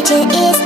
Pleasure is